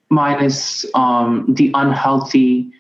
minus um, the unhealthy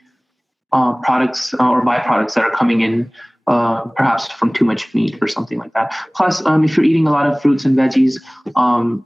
uh, products uh, or byproducts that are coming in. Uh, perhaps from too much meat or something like that. Plus, um, if you're eating a lot of fruits and veggies, um,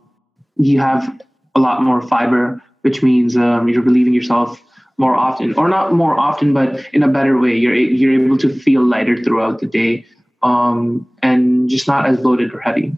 you have a lot more fiber, which means um, you're relieving yourself more often, or not more often, but in a better way. You're you're able to feel lighter throughout the day um, and just not as bloated or heavy.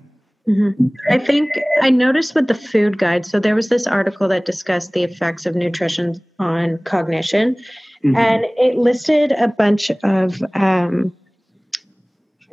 Mm-hmm. I think I noticed with the food guide. So there was this article that discussed the effects of nutrition on cognition, mm-hmm. and it listed a bunch of um,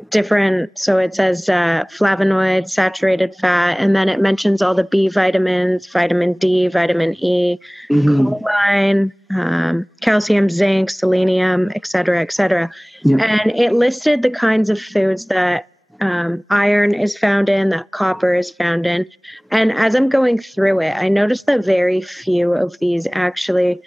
different so it says uh, flavonoids saturated fat and then it mentions all the b vitamins vitamin d vitamin e mm-hmm. choline um, calcium zinc selenium et cetera et cetera. And it listed the kinds of foods that um, iron is found in that copper is found in. And as i'm going through it i noticed that very few of these actually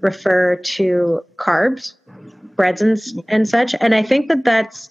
refer to carbs breads and, and such. And i think that that's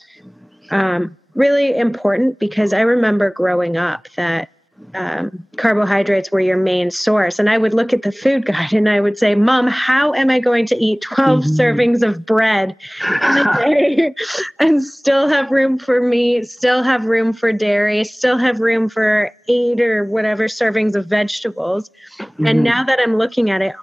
um, really important because I remember growing up that um, carbohydrates were your main source. And I would look at the food guide and I would say, Mom, how am I going to eat 12 mm-hmm. servings of bread in a day and still have room for meat, still have room for dairy, still have room for eight or whatever servings of vegetables? Mm-hmm. And now that I'm looking at it,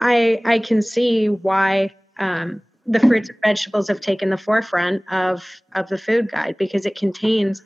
I, I can see why um, the fruits and vegetables have taken the forefront of of the food guide because it contains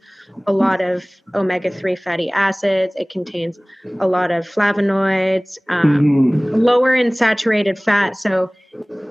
a lot of omega-3 fatty acids. It contains a lot of flavonoids um, mm. lower in saturated fat. So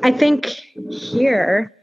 i think here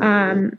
um,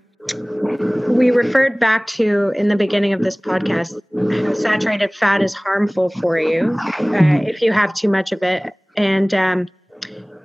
we referred back to in the beginning of this podcast how saturated fat is harmful for you uh, if you have too much of it. And um,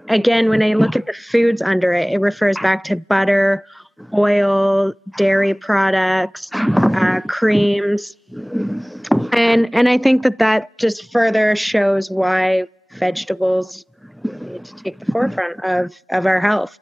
again, when I look at the foods under it, it refers back to butter, oil, dairy products, uh, creams, and and I think that that just further shows why vegetables need to take the forefront of of our health.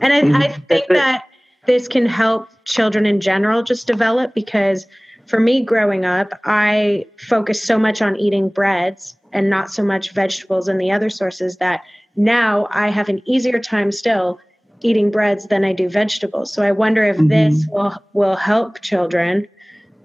And I, I mm-hmm. think that this can help children in general just develop because for me growing up, I focused so much on eating breads and not so much vegetables and the other sources that now I have an easier time still eating breads than I do vegetables. So I wonder if mm-hmm. this will will help children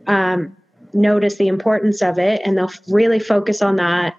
um, notice the importance of it, and they'll really focus on that.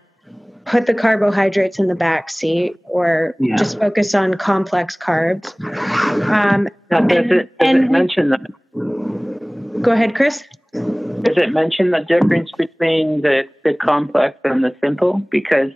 Put the carbohydrates in the back seat, or yeah. just focus on complex carbs. Um, now, does and, it, does it mention that? Go ahead, Chris. Does it mention the difference between the, the complex and the simple? Because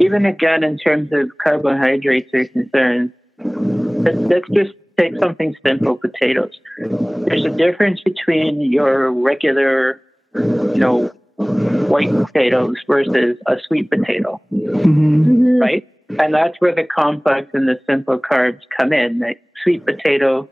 even again, in terms of carbohydrates are concerned, let's, let's just take something simple potatoes. There's a difference between your regular, you know, white potatoes versus a sweet potato, mm-hmm. right? And that's where the complex and the simple carbs come in. Like sweet potato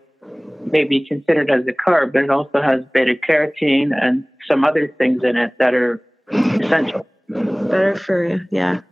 may be considered as a carb, but it also has beta carotene and some other things in it that are essential. Better for you, yeah.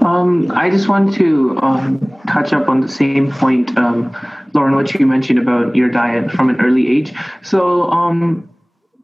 Um, I just want to um, touch up on the same point, um, Lauren, what you mentioned about your diet from an early age. So, um,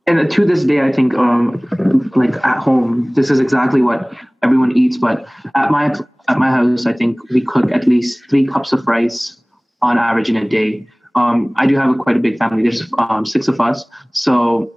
and to this day, I think, um, like at home, this is exactly what everyone eats. But at my at my house, I think we cook at least three cups of rice on average in a day. Um, I do have a, quite a big family. There's six of us, so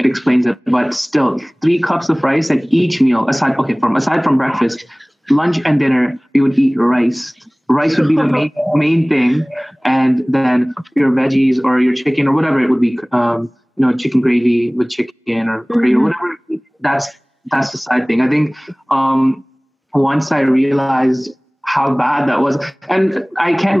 it explains it. But still, three cups of rice at each meal. Aside, okay, from aside from breakfast, lunch and dinner, we would eat rice. Rice would be the main main thing, and then your veggies or your chicken or whatever it would be. Um, you know, chicken gravy with chicken or curry or whatever. That's that's the side thing. I think um, once I realized how bad that was, and I can't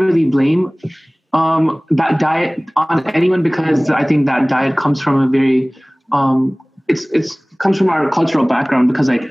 really blame um, that diet on anyone because I think that diet comes from a very um, it's it's comes from our cultural background because like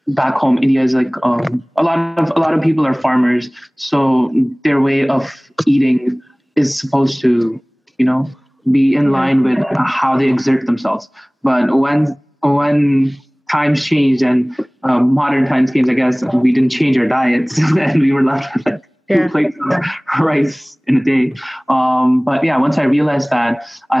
back home India is like um, a lot of a lot of people are farmers, so their way of eating is supposed to you know be in line with how they exert themselves. But when when times changed and um, modern times came, I guess we didn't change our diets and we were left with like yeah. two plates of rice in a day. Um, but yeah, once I realized that, I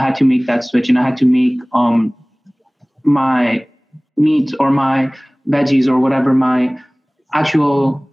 had to make that switch and I had to make um, my meat or my veggies or whatever my actual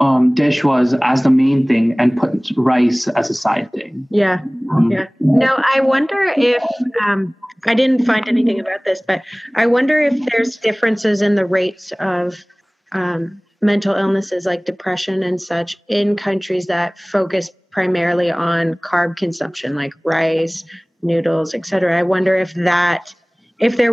um, dish was as the main thing and put rice as a side thing. Yeah. Um, yeah. Now, I wonder if um, I didn't find anything about this, but I wonder if there's differences in the rates of um, mental illnesses like depression and such in countries that focus primarily on carb consumption, like rice, noodles, etc. I wonder if that, if there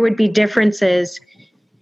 would be differences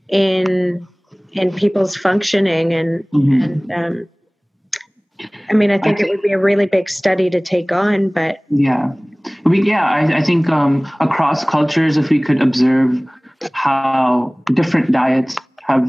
in in people's functioning and, mm-hmm. and um, I mean, I think, I it would be a really big study to take on, but yeah, we yeah, I, I think um, across cultures, if we could observe how different diets have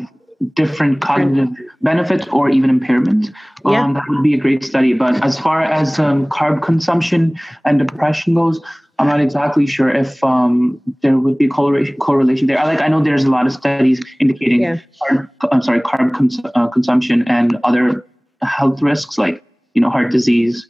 different cognitive benefits or even impairments, um, yeah. that would be a great study. But as far as um, carb consumption and depression goes, I'm not exactly sure if um, there would be correlation correlation there. I like I know there's a lot of studies indicating yeah. carb, I'm sorry carb cons- uh, consumption and other health risks like you know heart disease,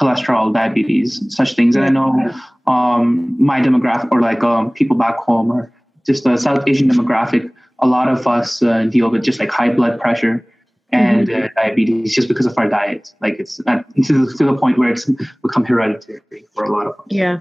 cholesterol, diabetes, such things. And I know um, my demographic or like um, people back home or just the South Asian demographic, a lot of us uh, deal with just like high blood pressure and mm-hmm. uh, diabetes just because of our diet. Like it's at, to, the, to the point where it's become hereditary for a lot of us. Yeah,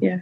yeah.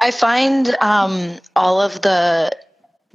I find um, all of the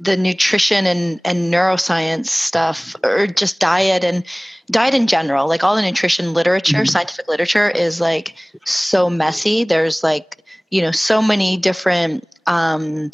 the nutrition and and neuroscience stuff, or just diet and diet in general, like all the nutrition literature, mm-hmm. scientific literature, is like so messy. There's like you know so many different um,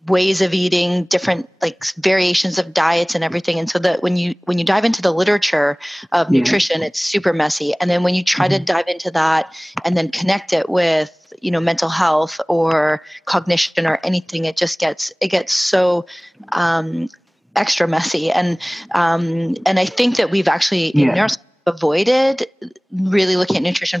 ways of eating different like variations of diets and everything and so that when you when you dive into the literature of yeah. nutrition it's super messy and then when you try mm-hmm. to dive into that and then connect it with you know mental health or cognition or anything it just gets it gets so um, extra messy and um, and i think that we've actually yeah. avoided really looking at nutrition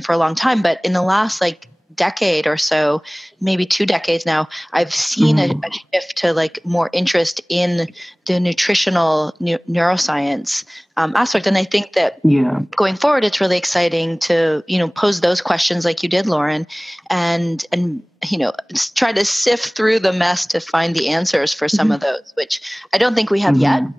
for a long time but in the last like decade or so, maybe two decades now, I've seen mm-hmm. a, a, shift to like more interest in the nutritional ne- neuroscience um, aspect. And I think that yeah. going forward, it's really exciting to you know pose those questions like you did, Lauren, and and you know try to sift through the mess to find the answers for some mm-hmm. of those, which I don't think we have mm-hmm. yet,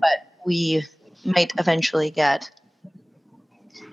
but we might eventually get.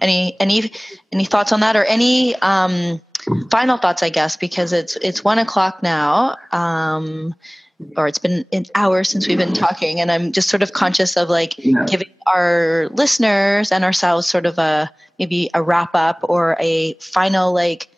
Any any any thoughts on that, or any um, final thoughts, I guess, because it's it's one o'clock now, um, or it's been an hour since we've been talking, and I'm just sort of conscious of like giving our listeners and ourselves sort of a maybe a wrap up or a final like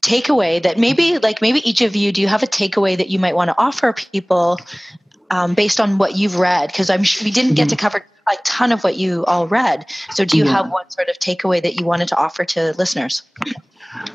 takeaway that maybe like maybe each of you do you have a takeaway that you might want to offer people um, based on what you've read because i'm we didn't get to mm-hmm. cover a ton of what you all read. So, do you Yeah. have one sort of takeaway that you wanted to offer to listeners?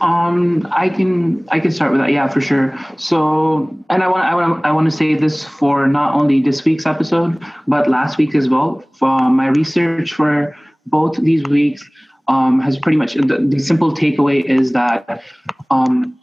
Um, I can I can start with that. Yeah, for sure. So, and I want I want I want to say this for not only this week's episode, but last week as well. Um, my research for both these weeks um, has pretty much the, the simple takeaway is that um,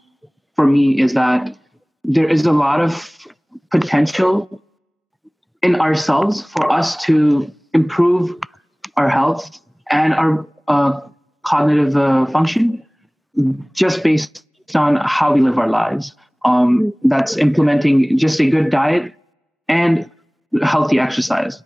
for me is that there is a lot of potential in ourselves for us to improve our health and our uh, cognitive uh, function just based on how we live our lives. Um, that's implementing just a good diet and healthy exercise.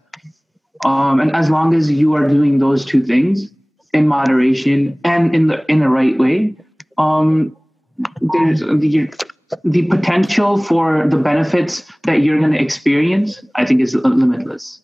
Um, and as long as you are doing those two things in moderation and in the in the right way, um, there's the the potential for the benefits that you're going to experience. I think is limitless.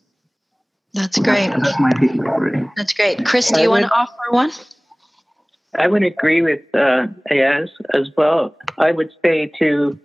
That's great. That's, that's my takeaway. That's great. Chris, do you want to offer one? I would agree with uh, Ayaz as well. I would say to,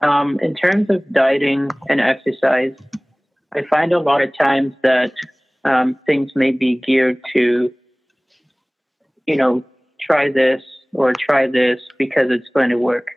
um, in terms of dieting and exercise, I find a lot of times that um, things may be geared to, you know, try this or try this because it's going to work.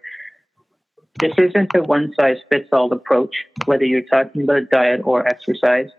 This isn't a one size fits all approach, whether you're talking about diet or exercise.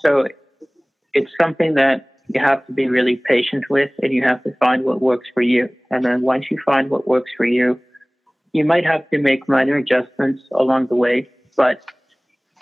So it's something that you have to be really patient with and you have to find what works for you. And then once you find what works for you, you might have to make minor adjustments along the way. But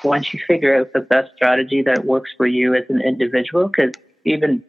once you figure out the best strategy that works for you as an individual, because even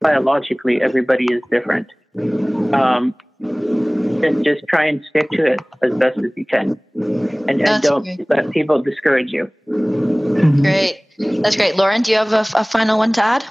biologically, everybody is different, um, then just try and stick to it as best as you can. And, and don't great. let people discourage you. Great. That's great. Lauren, do you have a, a final one to add?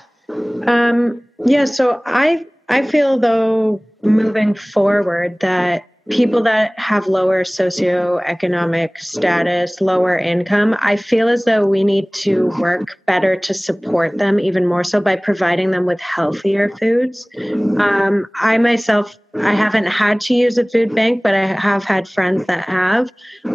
Um, yeah, so I I feel though moving forward that people that have lower socioeconomic status, lower income, I feel as though we need to work better to support them even more so by providing them with healthier foods. Um, I myself, I haven't had to use a food bank, but I have had friends that have,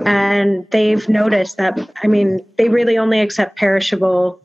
and they've noticed that. I mean, they really only accept perishable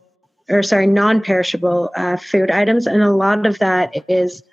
or sorry, non-perishable uh, food items, and a lot of that is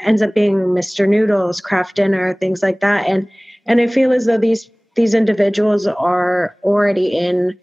ends up being Mr. Noodles, Kraft Dinner, things like that. And and I feel as though these these individuals are already in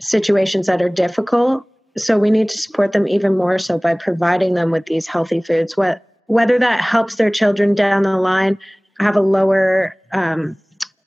situations that are difficult. So we need to support them even more so by providing them with these healthy foods. What whether that helps their children down the line have a lower um,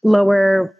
lower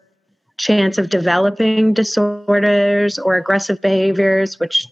chance of developing disorders or aggressive behaviors, which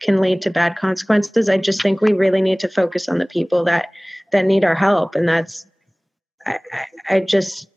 can lead to bad consequences. I just think we really need to focus on the people that that need our help, and that's I, I, just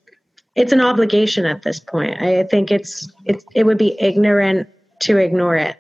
it's an obligation at this point. I think it's it's it would be ignorant to ignore it.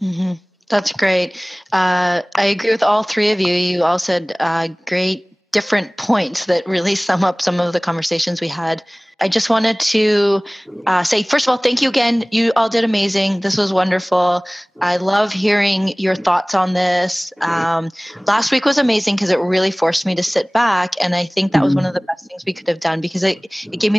hmm That's great. Uh, I agree with all three of you. You all said uh, great different points that really sum up some of the conversations we had. I just wanted to uh, say, first of all, thank you again. You all did amazing. This was wonderful. I love hearing your thoughts on this. Um, last week was amazing because it really forced me to sit back. And I think that was one of the best things we could have done because it, it gave me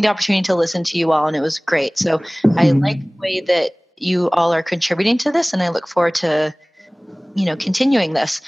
the opportunity to listen to you all, and it was great. So I like the way that you all are contributing to this, and I look forward to, you know, continuing this.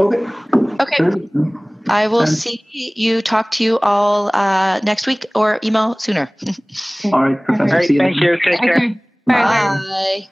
Okay. Okay. I will see you, talk to you all uh, next week or email sooner. All right, Professor. All right, thank you. Take care. Okay. Bye. Bye.